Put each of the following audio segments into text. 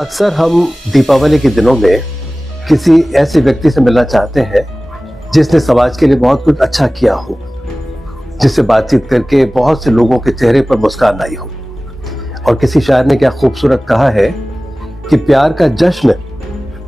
अक्सर हम दीपावली के दिनों में किसी ऐसे व्यक्ति से मिलना चाहते हैं, जिसने समाज के लिए बहुत कुछ अच्छा किया हो, जिससे बातचीत करके बहुत से लोगों के चेहरे पर मुस्कान आई हो। और किसी शायर ने क्या खूबसूरत कहा है कि प्यार का जश्न,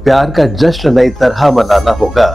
प्यार का जश्न नई तरह मनाना होगा।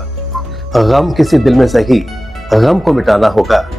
गम किसी दिल में सही, गम को मिटाना होगा।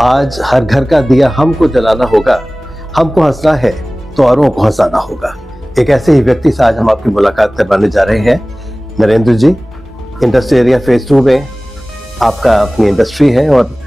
आज हर घर का दिया हमको जलाना होगा। हमको हंसना है तो औरों को हंसाना होगा। एक ऐसे ही व्यक्ति से आज हम आपकी मुलाकात करवाने जा रहे हैं। Narendra ji industry area phase two में आपका अपनी इंडस्ट्री है और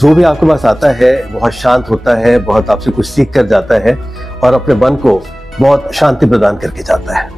जो भी आपके पास आता है बहुत शांत होता है बहुत आपसे कुछ सीख कर जाता है और अपने मन को बहुत शांति प्रदान करके जाता है।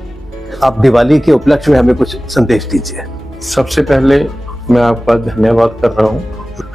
आप दिवाली के उपलक्ष्य में हमें कुछ संदेश दीजिए। सबसे पहले मैं आपका धन्यवाद कर रहा हूँ।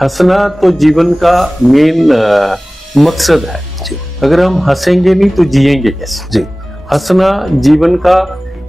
हंसना तो जीवन का मेन मकसद है। जी। अगर हम हंसेंगे नहीं तो जिएँगे कैसे? जी। हंसना जीवन का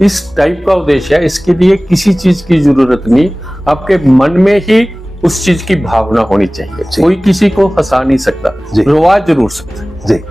इस टाइप का उद्देश्य है इसके लिए किसी चीज़ की ज़रूरत नहीं। आपके मन में ही उस चीज़ की भावना होनी चाहिए। कोई किसी को हंसा नहीं सकता। रोवा ज़रूर सकता जी।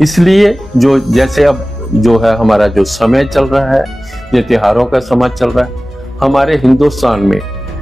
इसलिए जो जैसे अब जो है हमारा जो समय चल रहा है ये त्योहारों का समय चल रहा है हमारे हिंदुस्तान में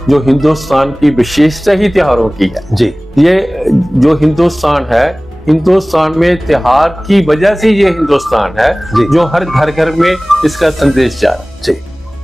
जो हिंदुस्तान की विशेषता ही त्योहारों की है। जी। ये जो हिंदुस्तान है हिंदुस्तान में त्योहार की वजह से ये हिंदुस्तान है जो। हर घर घर में इसका संदेश जा रहा है। जी।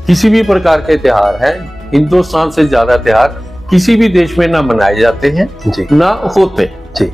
किसी भी प्रकार के त्योहार है हिंदुस्तान से ज़्यादा त्योहार किसी भी देश में ना मनाए जाते हैं ना होते। जी।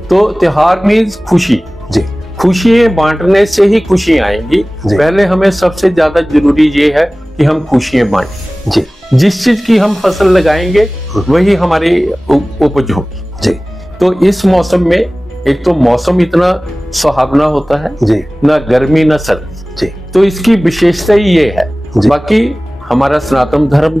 तो त्योहार मीन्स खुशी। जी। खुशियाँ बांटने से ही खुशी आएँगी। पहले हमें सबसे ज़्यादा ज़रूरी ये है कि हम खुशियाँ बांटें। जी। जिस चीज़ की हम फ़सल लगाएँगे वही हमारी उपज होगी। जी। तो इस मौसम में एक तो मौसम इतना सुहावना होता है जी। ना गर्मी ना सर्दी। जी। तो इसकी विशेषता ही ये है। बाकी हमारा सनातन धर्म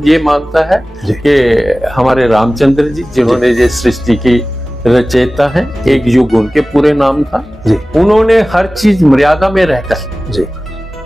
ये मानता है कि हमारे रामचंद्र जी जिन्होंने ये सृष्टि की रचयिता है एक युग उनके पूरे नाम था। जी। उन्होंने हर चीज़ मर्यादा में रहकर जी।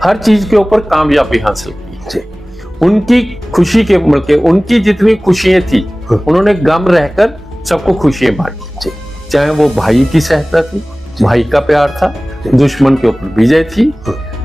हर चीज़ के ऊपर कामयाबी हासिल की। जी। उनकी खुशी के बल्कि उनकी जितनी खुशियाँ थी उन्होंने गम रहकर सबको खुशियाँ बांटी। जी। चाहे वो भाई की सहायता थी भाई का प्यार था दुश्मन के ऊपर विजय थी।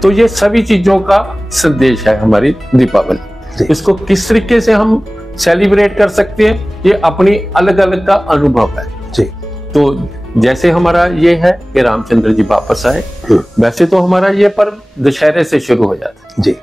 तो ये सभी चीज़ों का संदेश है हमारी दीपावली। इसको किस तरीके से हम सेलिब्रेट कर सकते हैं ये अपनी अलग अलग का अनुभव है। जी। तो जैसे हमारा ये है कि रामचंद्र जी वापस आए वैसे तो हमारा ये पर्व दशहरे से शुरू हो जाता है। जी।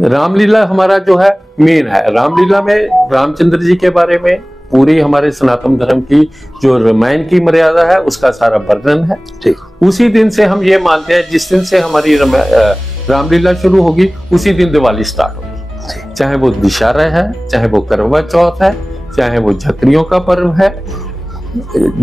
रामलीला हमारा जो है मेन है। रामलीला में रामचंद्र जी के बारे में पूरी हमारे सनातन धर्म की जो रामायण की मर्यादा है उसका सारा वर्णन है। ठीक। उसी दिन से हम ये मानते हैं जिस दिन से हमारी रामलीला शुरू होगी उसी दिन दिवाली स्टार्ट होगी। चाहे वो दिशारा है चाहे वो करवा चौथ है चाहे वो झकरियों का पर्व है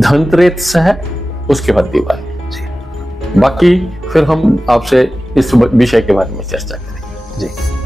धनतेरस है उसके बाद दिवाली। बाकी फिर हम आपसे इस विषय के बारे में चर्चा करेंगे। जी।